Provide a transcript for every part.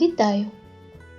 Вітаю!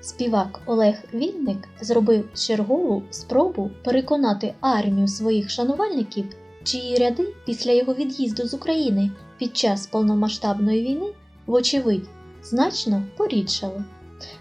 Співак Олег Вінник зробив чергову спробу переконати армію своїх шанувальників, чиї ряди після його від'їзду з України під час повномасштабної війни, вочевидь, значно порідшали.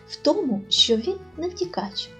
В тому, що він не втікач.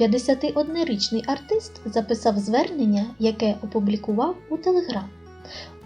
51-річний артист записав звернення, яке опублікував у Телеграм.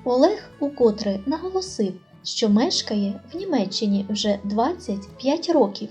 Олег укотре наголосив, що мешкає в Німеччині вже 25 років,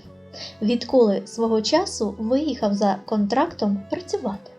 відколи свого часу виїхав за контрактом працювати.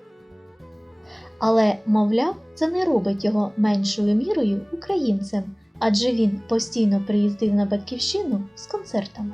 Але, мовляв, це не робить його меншою мірою українцем, адже він постійно приїздив на батьківщину з концертами.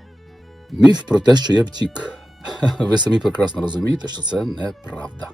Міф про те, що я втік. Ви самі прекрасно розумієте, що це неправда.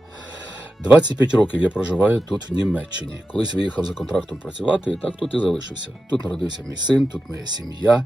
25 років я проживаю тут, в Німеччині. Колись виїхав за контрактом працювати, і так тут і залишився. Тут народився мій син, тут моя сім'я.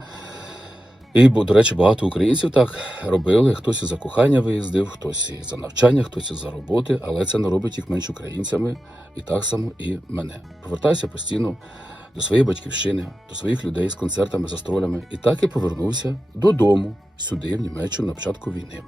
І, до речі, багато українців так робили. Хтось із за кохання виїздив, хтось і за навчання, хтось із за роботи, але це не робить їх менш українцями, і так само і мене. Повертаюся постійно до своєї батьківщини, до своїх людей з концертами, застролями, і так і повернувся додому, сюди, в Німеччину, на початку війни.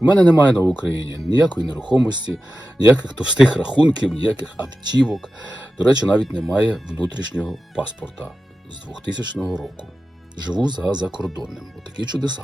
У мене немає на Україні ніякої нерухомості, ніяких товстих рахунків, ніяких автівок. До речі, навіть немає внутрішнього паспорта з 2000 року. Живу за закордонним. Отакі чудеса.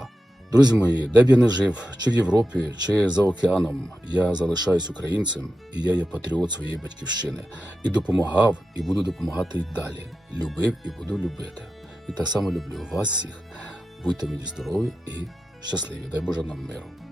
Друзі мої, де б я не жив, чи в Європі, чи за океаном, я залишаюсь українцем, і я є патріот своєї батьківщини. І допомагав, і буду допомагати й далі. Любив і буду любити. І так само люблю вас всіх. Будьте мені здорові і щасливі. Дай Боже нам миру.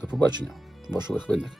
До побачення, ваш Олег Винник.